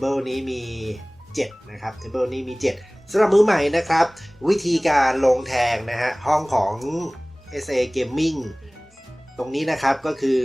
เบิลนี้มี 7 นะครับเทเบิลนี้มี 7สำหรับมือใหม่นะครับ วิธีการลงแทงนะฮะ ห้องของ SA Gaming ตรงนี้นะครับก็คือ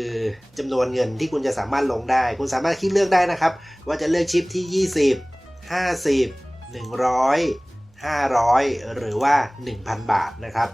จำนวนเงินที่คุณจะสามารถลงได้ คุณสามารถคิดเลือกได้นะครับ ว่าจะเลือกชิปที่ 20 50 100 500 หรือว่า 1,000 บาทนะครับ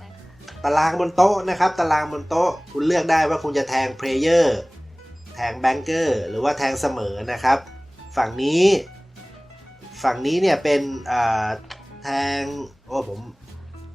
ตารางบนโต๊ะนะครับ ตารางบนโต๊ะคุณเลือกได้ว่าคุณจะแทงเพลเยอร์แทงแบงเกอร์หรือว่าแทงเสมอนะครับ ฝั่งนี้ ฝั่งนี้เนี่ยเป็นแทงโอ้ผม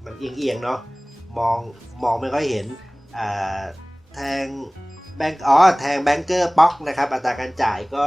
มันเอียงๆเนาะมองมองไม่ค่อยเห็นแทงแบงอ๋อแทงแบงเกอร์ป๊อกนะครับอัตราการจ่ายก็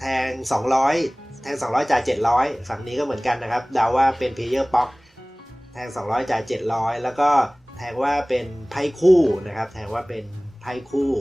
แทง 200 แทง 200 จ่าย 700 ฝั่งนี้ก็เหมือนกันนะครับเดาว่าเป็นเพลเยอร์ป๊อกแทง 200 จ่าย 700 แล้วก็แทงว่าเป็นไพ่คู่นะครับ แทงว่าเป็นไพ่คู่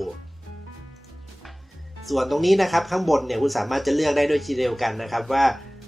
ส่วนตรงนี้นะครับข้างบนเนี่ยคุณสามารถจะเลือกได้ด้วยทีเดียวกันนะครับว่า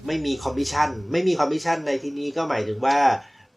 ไม่มีคอมมิชชั่นไม่มีคอมมิชชั่นในที่นี้ก็หมายถึงว่า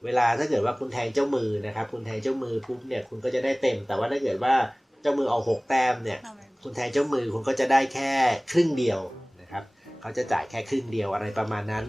เวลาถ้าเกิดว่าคุณแทงเจ้ามือนะครับ คุณแทงเจ้ามือปุ๊บเนี่ยคุณก็จะได้เต็ม แต่ว่าถ้าเกิดว่าเจ้ามือเอาหกแต้มเนี่ย คุณแทงเจ้ามือคุณก็จะได้แค่ครึ่งเดียวนะครับเขาจะจ่ายแค่ครึ่งเดียวอะไรประมาณนั้น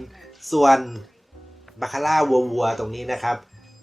ส่วนบาคาร่าวัววัวตรงนี้นะครับ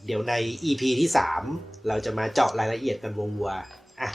เดี๋ยวใน EP ที่ 3 เราจะมาเจาะรายละเอียดกันวัววัวอะ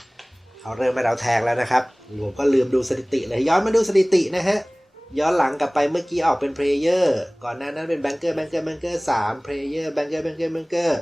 เขาเริ่มมาเราแทงแล้วนะครับผมก็ลืมดูสถิติเลยย้อนมาดูสถิตินะฮะย้อนหลังกลับไปเมื่อกี้ออกเป็นเพลเยอร์ก่อนหน้านั้นเป็นแบงเกอร์แบงเกอร์แบงเกอร์สามเพลเยอร์แบงเกอร์แบงเกอร์แบงเกอร์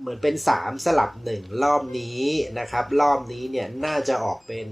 เหมือนเป็น 3 สลับ 1 รอบนี้นะครับ รอบนี้เนี่ยน่าจะออกเป็น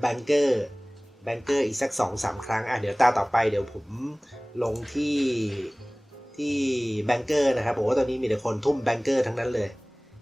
แบงเกอร์แบงเกอร์อีกสัก 2-3 ครั้งอะเดี๋ยวตาต่อไปเดี๋ยวผมลงที่ที่แบงเกอร์นะครับผมว่าตอนนี้มีแต่คนทุ่มแบงเกอร์ทั้งนั้นเลย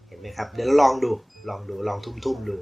เห็นไหมครับ เดี๋ยวลองดู ลองดูลองทุ่มๆดู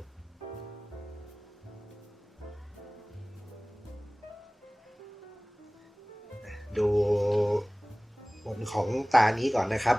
ดูผลของตานี้ก่อนนะครับ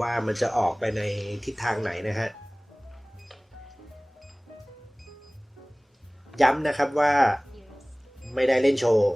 ว่ามันจะออกไปในทิศทางไหนนะฮะย้ำนะครับว่าไม่ได้เล่นโชว์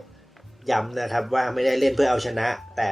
ย้ำนะครับว่าไม่ได้เล่นเพื่อเอาชนะ แต่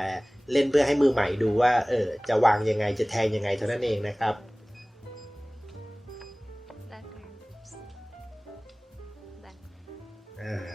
เล่นเพื่อให้มือใหม่ดูว่าเออจะวางยังไงจะแทงยังไงเท่านั้นเองนะครับ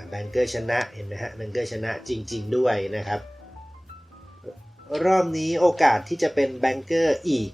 แบงเกอร์ชนะเห็นไหมฮะแบงเกอร์ชนะจริง ๆ ด้วยนะครับ รอบนี้โอกาสที่จะเป็นแบงเกอร์อีก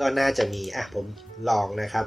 ก็น่าจะมี อะ ผมลองนะครับ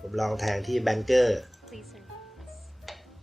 ผมลองแทงที่แบงเกอร์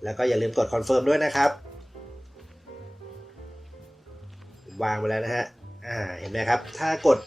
แล้วก็อย่าลืมกดคอนเฟิร์มด้วยนะครับผมวางไปแล้วนะฮะ อ่า เห็นไหมครับ ถ้ากด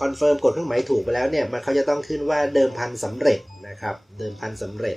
คอนเฟิร์มกดเครื่องหมายถูกไปแล้วเนี่ย มันเขาจะต้องขึ้นว่าเดิมพันสำเร็จนะครับ เดิมพันสำเร็จ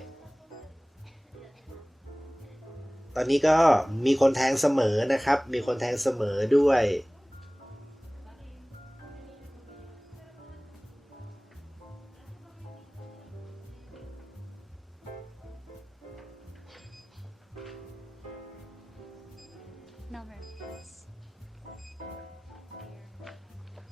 ตอนนี้ก็มีคนแทงเสมอนะครับ มีคนแทงเสมอด้วย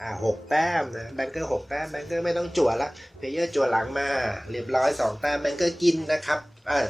อ่าหกแต้มนะแบงเกอร์หกแต้มแบงเกอร์ไม่ต้องจั่วละเพลเยอร์จั่วหลังมา เรียบร้อยสองแต้มแบงเกอร์กินนะครับอ่า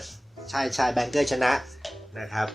ใช่ใช่แบงเกอร์ชนะนะครับ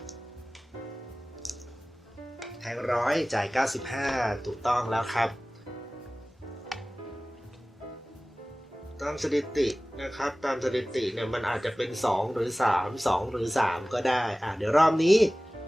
แทงร้อยจ่าย 95 ถูกต้องแล้วครับตามสถิตินะครับ ตามสถิติเนี่ยมันอาจจะเป็น 2 หรือ 3 2 หรือ 3 ก็ได้อะเดี๋ยวรอบนี้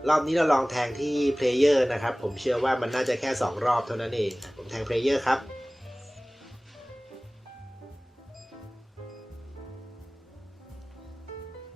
รอบนี้เราลองแทงที่เพลเยอร์นะครับ ผมเชื่อว่ามันน่าจะแค่ 2 รอบเท่านั้นเอง แทงเพลเยอร์ครับ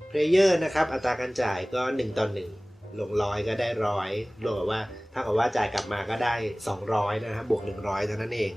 เพลเยอร์นะครับอัตราการจ่ายก็ 1 ต่อ 1 ลงร้อยก็ได้ร้อยรวมกับว่าถ้ากับว่าจ่ายกลับมาก็ได้ 200 นะครับบวก 100เท่านั้นเอง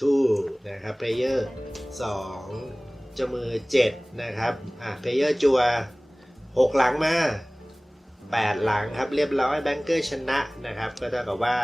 ทูนะครับเพลเยอร์2เจ้ามือ7นะครับอะเพลเยอร์จัว6หลังมา8หลังครับเรียบร้อยแบงเกอร์ชนะนะครับ ก็เท่ากับว่า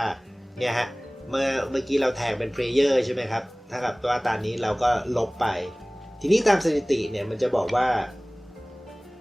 เนี่ยฮะเมื่อเมื่อกี้เราแทงเป็นเพลเยอร์ใช่ไหมครับถ้ากับตัวตานี้เราก็ลบไป ทีนี้ตามสถิติเนี่ยมันจะบอกว่า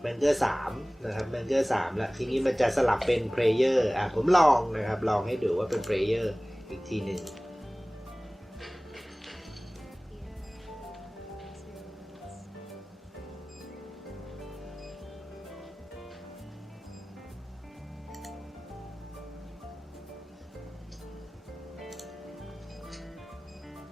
แบงเกอร์3นะครับแบงเกอร์3แล้วทีนี้มันจะสลับเป็นเพลเยอร์อะผมลองนะครับ ลองให้ดูว่าเป็นเพลเยอร์อีกทีหนึ่ง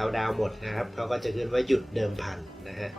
เขาดาวหมดนะครับเขาก็จะขึ้นว่าหยุดเดิมพันนะฮะ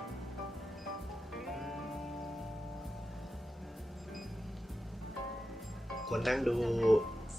คนนั่งดู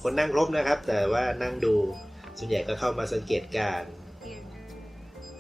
คนนั่งครบนะครับ แต่ว่านั่งดูส่วนใหญ่ก็เข้ามาสังเกตการณ์ Here.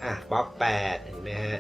อะบล็อกแปดเห็นไหมฮะ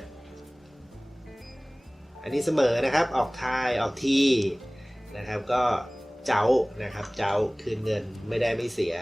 อันนี้เสมอนะครับออกทายออกที่นะครับก็เจ้านะครับเจ้าคืนเงินไม่ได้ไม่เสีย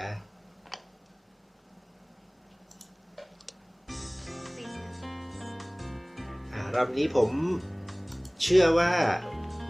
รอบนี้ผมเชื่อว่า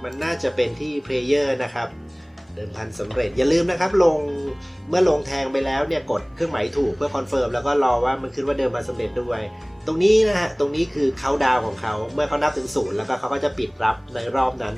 มันน่าจะเป็นที่เพลเยอร์นะครับเดิมพันสำเร็จอย่าลืมนะครับ ลงเมื่อลงแทงไปแล้วเนี่ยกดเครื่องหมายถูกเพื่อคอนเฟิร์มแล้วก็รอว่ามันขึ้นว่าเดิมพันสำเร็จด้วย ตรงนี้นะฮะตรงนี้คือเขาดาวของเขาเมื่อเขานับถึงศูนย์แล้วก็เขาก็จะปิดรับในรอบนั้น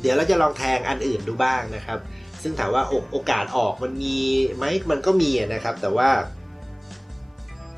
เดี๋ยวเราจะลองแทงอันอื่นดูบ้างนะครับ ซึ่งถามว่าโอกาสออกมันมีไหมมันก็มีนะครับ แต่ว่า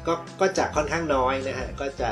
ก็ก็จะค่อนข้างน้อยนะฮะก็จะ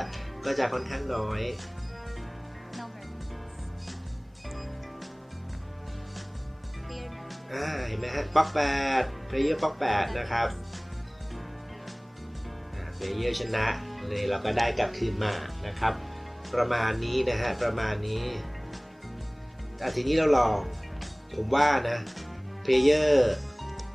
ก็จะค่อนข้างน้อย อ่าเห็นไหมฮะป๊อกแปดเพลเยอร์ป๊อกแปดนะครับเพลเยอร์ชนะเลยเราก็ได้กลับคืนมานะครับ ประมาณนี้นะฮะประมาณนี้อ่ทีนี้เราลองผมว่านะเพลเยอร์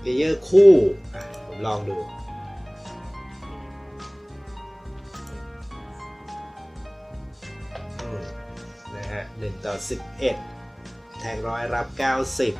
เพลเยอร์คู่ ผมลองดู นะฮะหนึ่งต่อสิบเอ็ดแทงร้อยรับเก้าสิบ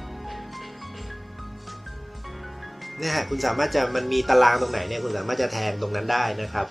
เนี่ยฮะคุณสามารถจะมันมีตารางตรงไหนเนี่ยคุณสามารถจะแทงตรงนั้นได้นะครับ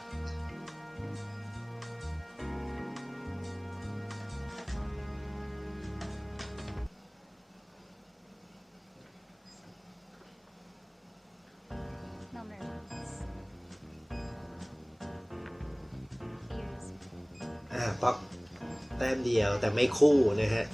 ไม่คู่นะฮะ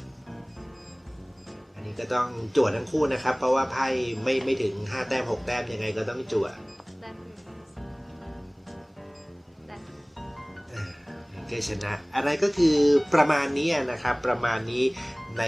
อันนี้ก็ต้องจวดทั้งคู่นะครับ เพราะว่าไพ่ไม่ไม่ถึง 5 แต้ม 6 แต้มยังไงก็ต้องจวด that. That. ก็ชนะอะไรก็คือประมาณนี้นะครับ ประมาณนี้ใน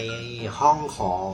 ห้องของ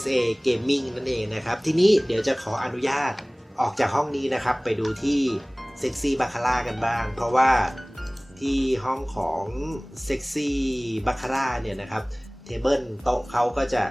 SA Gaming นั่นเองนะครับ ทีนี้เดี๋ยวจะขออนุญาตออกจากห้องนี้นะครับ ไปดูที่เซ็กซี่บาคาร่ากันบ้าง เพราะว่า ที่ห้องของเซ็กซี่บาคาร่าเนี่ยนะครับเทเบิลโต๊ะเขาก็จะ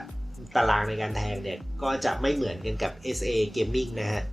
ตารางในการแทงเนี่ย ก็จะไม่เหมือนกันกับ SA Gaming นะฮะ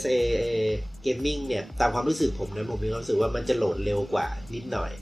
SA Gaming เนี่ย ตามความรู้สึกผมนะผมมีความรู้สึกว่ามันจะโหลดเร็วกว่านิดหน่อย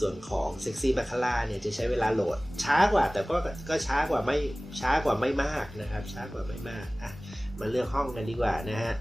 ส่วนของ Sexy b a c a l a เนี่ย จะใช้เวลาโหลดช้ากว่า แต่ก็ก็ช้ากว่าไม่ช้ากว่าไม่มากนะครับ ช้ากว่าไม่มากอะ มาเลือกห้องกันดีกว่านะฮะ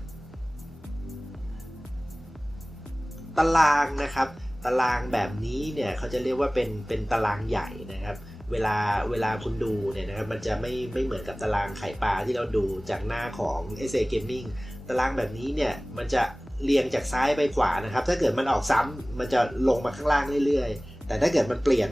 ตารางนะครับ ตารางแบบนี้เนี่ยเขาจะเรียกว่าเป็นเป็นตารางใหญ่นะครับ เวลาเวลาคุณดูเนี่ยนะครับมันจะไม่ไม่เหมือนกับตารางไข่ปลาที่เราดูจากหน้าของ SA Gaming ตารางแบบนี้เนี่ยมันจะเรียงจากซ้ายไปขวานะครับ ถ้าเกิดมันออกซ้ำมันจะลงมาข้างล่างเรื่อยๆ แต่ถ้าเกิดมันเปลี่ยน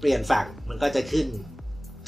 เปลี่ยนฝั่งมันก็จะขึ้น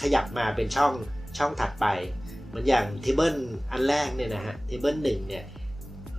ขยับมาเป็นช่องช่องถัดไป เหมือนอย่างเทเบิลอันแรกเนี่ยนะฮะเทเบิลหนึ่งเนี่ย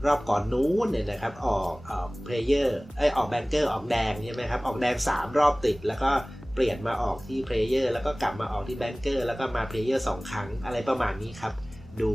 รอบก่อนนู้นเนี่ยนะครับออกออกเพลเยอร์ไอออกแบงเกอร์ออกแดงใช่ไหมครับออกแดง 3 รอบติด แล้วก็เปลี่ยนมาออกที่เพลเยอร์แล้วก็กลับมาออกที่แบงเกอร์แล้วก็มาเพลเยอร์สองครั้งอะไรประมาณนี้ครับ ดู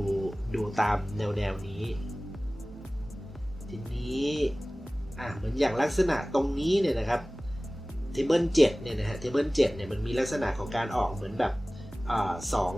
ดูตามแนวแนวนี้ ทีนี้อะเหมือนอย่างลักษณะตรงนี้เนี่ยนะครับเทเบิลเจ็ดเนี่ยนะฮะเทเบิลเจ็ดเนี่ยมันมีลักษณะของการออกเหมือนแบบ สอง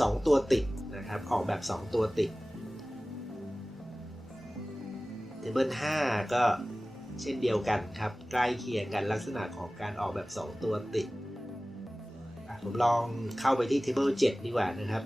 สองตัวติดนะครับ ออกแบบสองตัวติดเทเบิลห้าก็เช่นเดียวกันครับ ใกล้เคียงกันลักษณะของการออกแบบ 2 ตัวติด ผมลองเข้าไปที่ Table 7 ดีกว่านะครับ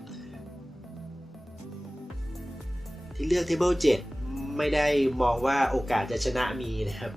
ที่เลือก Table 7 ไม่ได้มองว่าโอกาสจะชนะมีนะครับ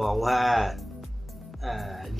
มองว่า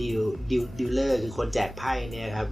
ดิวดิวดิวเลอร์คือคนแจกไพ่เนี่ยครับ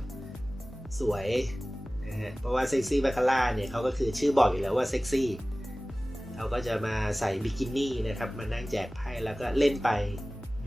สวยนะฮะเพราะว่าเซ็กซี่บาคาร่าเนี่ยเขาก็คือชื่อบอกอยู่แล้วว่าเซ็กซี่เขาก็จะมาใส่บิกินี่นะครับมานั่งแจกไพ่แล้วก็เล่นไป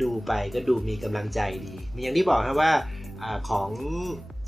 ดูไปก็ดูมีกำลังใจดีมีอย่างที่บอกครับว่าอาของ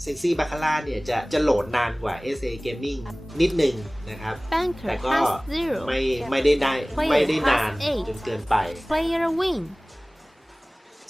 เซ็กซี่บาคาร่าเนี่ยจะจะโหลดนานกว่า SA Gaming นิดนึงนะครับ Banker Like, has oh, zero. ไม่ไม่ได้ได้ Player ไม่ได้นาน has eight จนเกินไป Player win.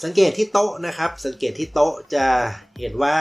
สังเกตที่โต๊ะนะครับ สังเกตที่โต๊ะจะเห็นว่า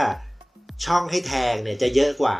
ช่องให้แทงเนี่ยจะเยอะกว่า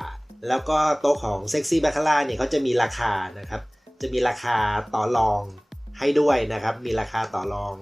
แล้วก็โต๊ะของเซ็กซี่บาคาร่าเนี่ยเขาจะมีราคานะครับ จะมีราคาต่อรองให้ด้วยนะครับ มีราคาต่อรอง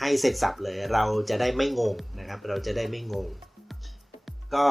ให้เสร็จสับเลย เราจะได้ไม่งงนะครับ เราจะได้ไม่งง ก็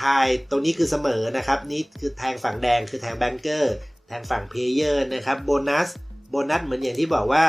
ทายตรงนี้คือเสมอนะครับ นี่คือแทงฝั่งแดงคือแทงแบงเกอร์ แทงฝั่งเพลเยอร์นะครับ โบนัส โบนัสเหมือนอย่างที่บอกว่า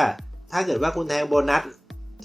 ถ้าเกิดว่าคุณแทงโบนัส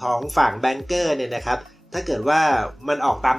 ของฝั่งแบงเกอร์เนี่ยนะครับ ถ้าเกิดว่ามันออกตาม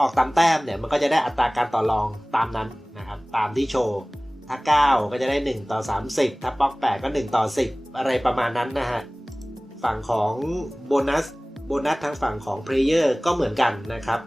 ออกตามแต้มเนี่ยมันก็จะได้อัตราการต่อรองตามนั้นนะครับตามที่โชว์ถ้า 9 ก็จะได้ 1 ต่อ 30 ถ้าป๊อก 8 ก็ 1 ต่อ 10 อะไรประมาณนั้นนะฮะ ฝั่งของโบนัส โบนัสทางฝั่งของเพลเยอร์ก็เหมือนกันนะครับ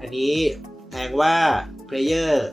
อันนี้แทงว่าเพลเยอร์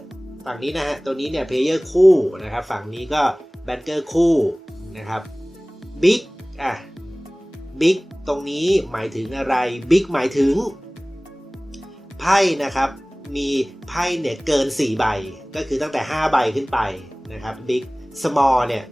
ฝั่งนี้นะฮะ ตัวนี้เนี่ยเพลเยอร์คู่นะครับ ฝั่งนี้ก็แบนเกอร์คู่นะครับบิ๊กอะบิ๊กตรงนี้หมายถึงอะไรบิ๊กหมายถึง ไพ่นะครับมีไพ่เนี่ยเกิน 4 ใบ ก็คือตั้งแต่ 5 ใบขึ้นไปนะครับบิ๊กสมอลเนี่ย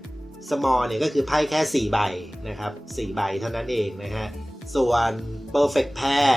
สมอลเนี่ยก็คือไพ่แค่ 4 ใบนะครับ4ใบเท่านั้นเองนะฮะส่วน perfect pair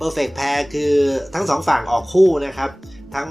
perfect pair คือทั้งสองฝั่งออกคู่นะครับทั้ง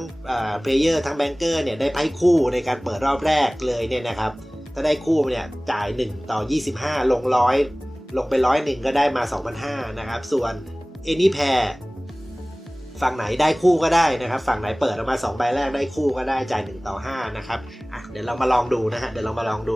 เพลเยอร์ทั้งแบงเกอร์เนี่ยได้ไพ่คู่ในการเปิดรอบแรกเลยเนี่ยนะครับถ้าได้คู่เนี่ยจ่าย 1 ต่อ 25 ลงร้อยลงไปร้อยหนึ่งก็ได้มา 2,500นะครับส่วน any pair ฝั่งไหนได้คู่ก็ได้นะครับฝั่งไหนเปิดออกมา 2 ใบแรกได้คู่ก็ได้จ่าย1ต่อ5นะครับอะเดี๋ยวเรามาลองดูนะฮะเดี๋ยวเรามาลองดู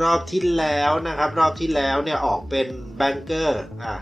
รอบที่แล้วนะครับ รอบที่แล้วเนี่ยออกเป็นแบงเกอร์อะ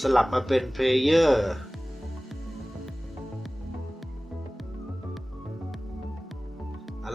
สลับมาเป็นเพลเยอร์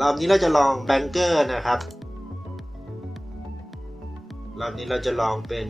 รอบนี้เราจะลองแบงเกอร์นะครับ รอบนี้เราจะลองเป็น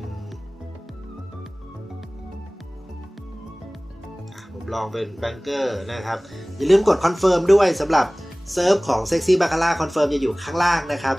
ลองเป็นแบงเกอร์นะครับ อย่าลืมกดคอนเฟิร์มด้วยสำหรับเซิร์ฟของ Sexy Baccarat คอนเฟิร์มจะอยู่ข้างล่างนะครับ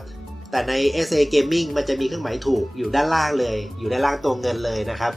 แต่ใน SA Gaming มันจะมีเครื่องหมายถูกอยู่ด้านล่างเลย อยู่ด้านล่างตัวเงินเลยนะครับ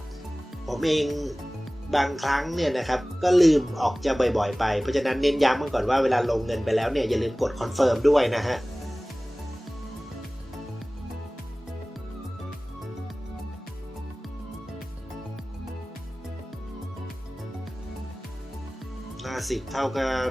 ผมเองบางครั้งเนี่ยนะครับก็ลืมออกจะบ่อยๆ ไป เพราะฉะนั้นเน้นย้ำกันก่อนว่าเวลาลงเงินไปแล้วเนี่ยอย่าลืมกดคอนเฟิร์มด้วยนะฮะ หน้าสิบเท่ากัน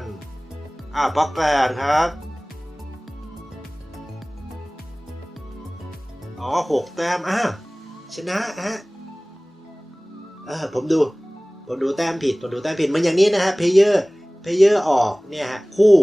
อ่าบล็อกแปดครับ อ๋อหกแต้มอะชนะฮะเออผมดู ผมดูแต้มผิด ผมดูแต้มผิด มันอย่างนี้นะฮะเพเยอร์เพเยอร์ออกเนี่ยฮะคู่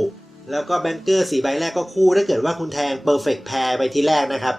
แล้วก็แบงเกอร์สี่ใบแรกก็คู่ ถ้าเกิดว่าคุณแทง perfect pair ไปที่แรกนะครับ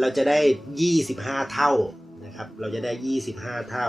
เราจะได้ 25 เท่านะครับ เราจะได้ 25 เท่า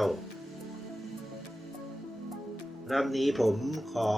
รอบนี้ผมขอ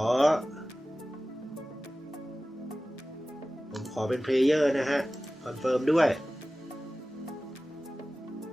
ผมขอเป็นเพลเยอร์นะฮะ คอนเฟิร์มด้วย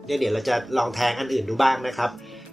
เดี๋ยวเดี๋ยวเราจะลองแทงอันอื่นดูบ้างนะครับ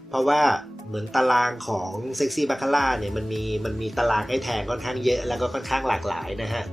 เพราะว่าเหมือนตารางของเซ็กซี่บาคาร่าเนี่ยมันมีมันมีตารางให้แทงค่อนข้างเยอะแล้วก็ค่อนข้างหลากหลายนะฮะ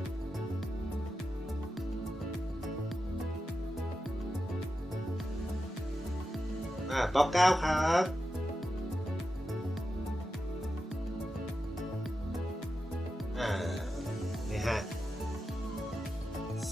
อ่าป๊อกเก้าครับ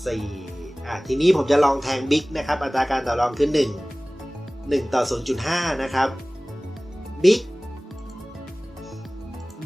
4อะทีนี้ผมจะลองแทงบิ๊กนะครับ อัตราการต่อรองคือ 1 1 ต่อ 0.5 นะครับบิ๊ก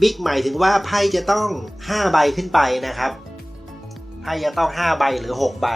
บิ๊กหมายถึงว่าไพ่จะต้อง 5 ใบขึ้นไปนะครับ ไพ่จะต้อง 5 ใบหรือ 6 ใบ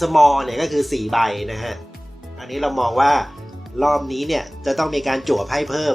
สมอลเนี่ยก็คือ 4 ใบนะฮะ อันนี้เรามองว่ารอบนี้เนี่ยจะต้องมีการจั่วไพ่เพิ่ม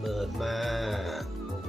เปิดมา โอ้โห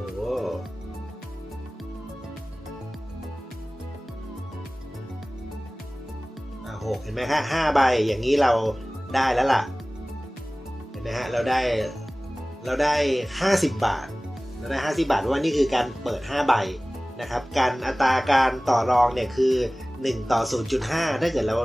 อะหกเห็นไหมฮะห้าใบอย่างนี้เราได้แล้วล่ะ เห็นไหมฮะ เราได้ เราได้ห้าสิบบาท เราได้ห้าสิบาทเพราะว่านี่คือการเปิดห้าใบนะครับ การอัตราการต่อรองเนี่ยคือ 1 ต่อ 0.5 ถ้าเกิดเรา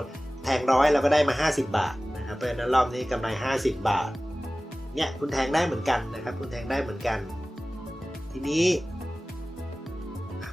แทงร้อยเราก็ได้มา 50 บาทนะครับเพราะฉะนั้นรอบนี้กำไร 50 บาท เนี่ยคุณแทงได้เหมือนกันนะครับ คุณแทงได้เหมือนกัน ทีนี้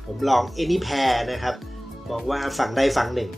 ผมลอง any pair นะครับบอกว่าฝั่งใดฝั่งหนึ่ง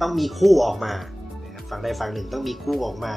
ต้องมีคู่ออกมานะครับฝั่งใดฝั่งหนึ่งต้องมีคู่ออกมา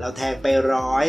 เราแทงไปร้อย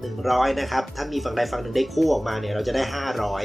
หนึ่งร้อยนะครับ ถ้ามีฝั่งใดฝั่งหนึ่งได้คู่ออกมาเนี่ยเราจะได้ห้าร้อย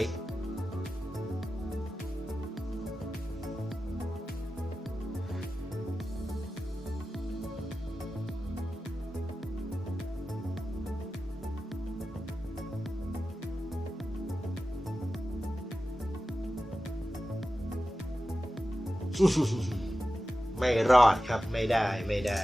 ไม่รอดครับไม่ได้ไม่ได้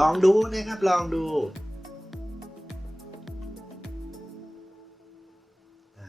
ลองดูนะครับลองดู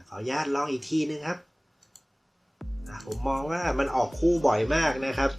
ขออนุญาตลองอีกทีนึงครับ ผมมองว่ามันออกคู่บ่อยมากนะครับ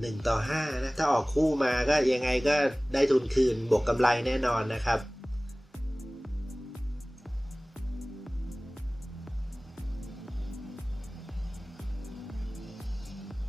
หนึ่งต่อห้านะถ้าออกคู่มาก็ยังไงก็ได้ทุนคืนบวกกำไรแน่นอนนะครับ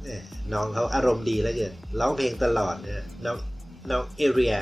นี่น้องเขาอารมณ์ดีแล้วเกินร้องเพลงตลอดเนี่ยน้องน้องเอเรีย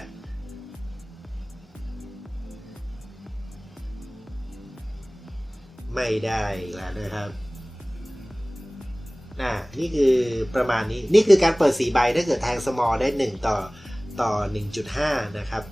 ไม่ได้แล้วนะครับ อ่านี่คือประมาณนี้ นี่คือการเปิดสีใบ ถ้าเกิดแทง small ได้ 1 ต่อต่อ 1.5 นะครับ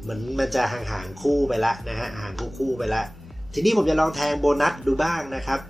เหมือนมันจะห่างๆคู่ไปละนะฮะ ห่างคู่คู่ไปละ ทีนี้ผมจะลองแทงโบนัสดูบ้างนะครับ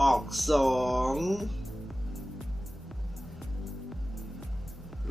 ออกสอง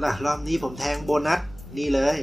ล่ะ รอบนี้ผมแทงโบนัส นี่เลย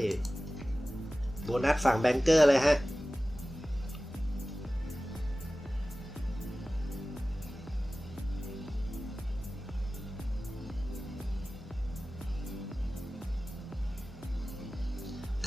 โบนัสฝั่งแบงเกอร์เลยฮะ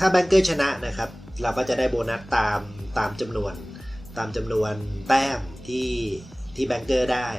ถ้าแบงเกอร์ชนะนะครับ เราก็จะได้โบนัสตามตามจำนวน ตามจำนวนแต้มที่ที่แบงเกอร์ได้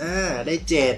อ่าได้เจ็ด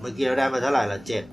เมื่อกี้เราได้มาเท่าไหร่ละเจ็ด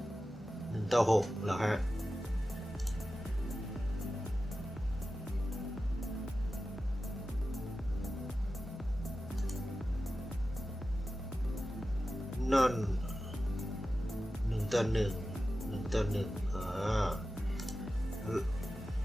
หนึ่งต่อหกเหรอฮะนนหนึ่งต่อหนึ่งหนึ่งต่อหนึ่งอ่า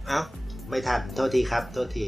เอ้าไม่ทัน โทษทีครับ โทษที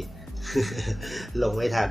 ลงไม่ทัน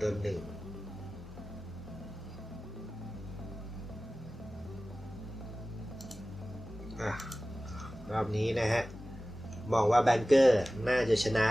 หนึ่งต่อหนึ่งอะรอบนี้นะฮะ มองว่าแบงเกอร์น่าจะชนะ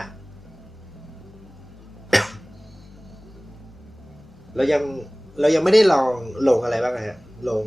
เรายังเรายังไม่ได้ลองลงอะไรบ้างนะฮะ ลง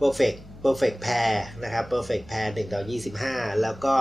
perfect perfect pair นะครับ perfect pair 1 ต่อ 25 แล้วก็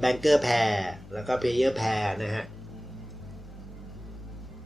แบงเกอร์แพรแล้วก็เพลเยอร์แพรนะฮะ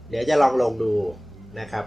เดี๋ยวจะลองลงดูนะครับ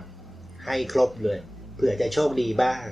ให้ครบเลยเผื่อจะโชคดีบ้าง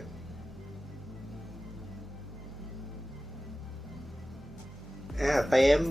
อ่าเต็ม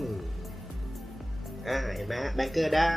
อ่าเห็นไหมแบงเกอร์ได้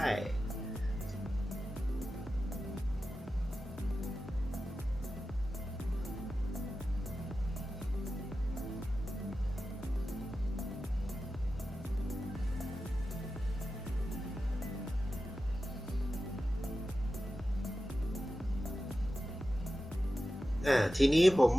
อ่าทีนี้ผม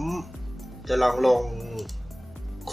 จะลองลง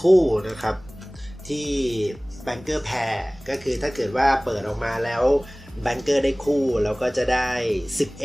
คู่นะครับ ที่แบงเกอร์แพรก็คือถ้าเกิดว่าเปิดออกมาแล้วแบงเกอร์ได้คู่เราก็จะได้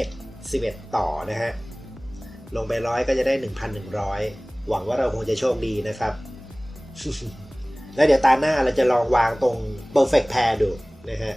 11 11 ต่อนะฮะ ลงไปร้อยก็จะได้ 1,100 หวังว่าเราคงจะโชคดีนะครับ แล้วเดี๋ยวตาหน้าเราจะลองวางตรง perfect pair ดูนะฮะ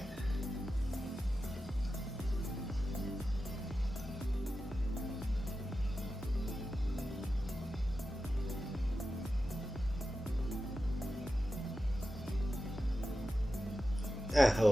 อะโห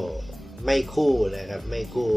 ไม่คู่นะครับ ไม่คู่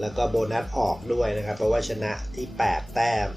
แล้วก็โบนัสออกด้วยนะครับ เพราะว่าชนะที่ 8 แต้ม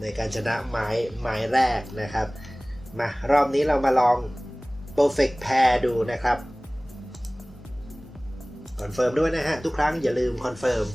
ในการชนะไม้ไม้แรกนะครับ มารอบนี้เรามาลอง perfect pair ดูนะครับคอนเฟิร์มด้วยนะฮะ ทุกครั้งอย่าลืมคอนเฟิร์ม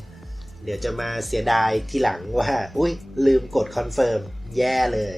เดี๋ยวจะมาเสียดายทีหลังว่า อุ้ยลืมกดคอนเฟิร์มแย่เลย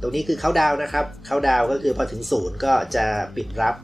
ตรงนี้คือเขาดาวนะครับเขาดาวก็คือพอถึงศูนย์ก็จะปิดรับ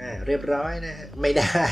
อ่าเรียบร้อยนะฮะไม่ได้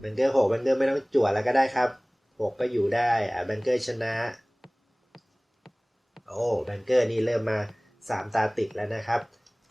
แบงเกอร์หกแบงเกอร์ไม่ต้องจั่วแล้วก็ได้ครับหกก็อยู่ได้อ่าแบงเกอร์ชนะ โอ้แบงเกอร์นี่เริ่มมาสามตาติดแล้วนะครับ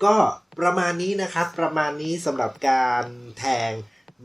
ก็ประมาณนี้นะครับ ประมาณนี้สำหรับการแทง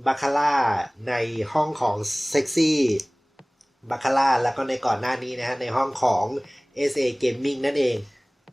บาคาร่าในห้องของเซ็กซี่บาคาร่าแล้วก็ในก่อนหน้านี้นะฮะในห้องของ SA Gaming นั่นเอง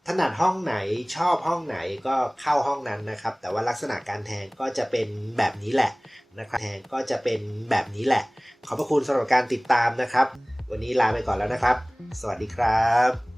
ถนัดห้องไหนชอบห้องไหนก็เข้าห้องนั้นนะครับ แต่ว่าลักษณะการแทงก็จะเป็นแบบนี้แหละนะครับแทงก็จะเป็นแบบนี้แหละ ขอบพระคุณสำหรับการติดตามนะครับ วันนี้ลาไปก่อนแล้วนะครับ สวัสดีครับ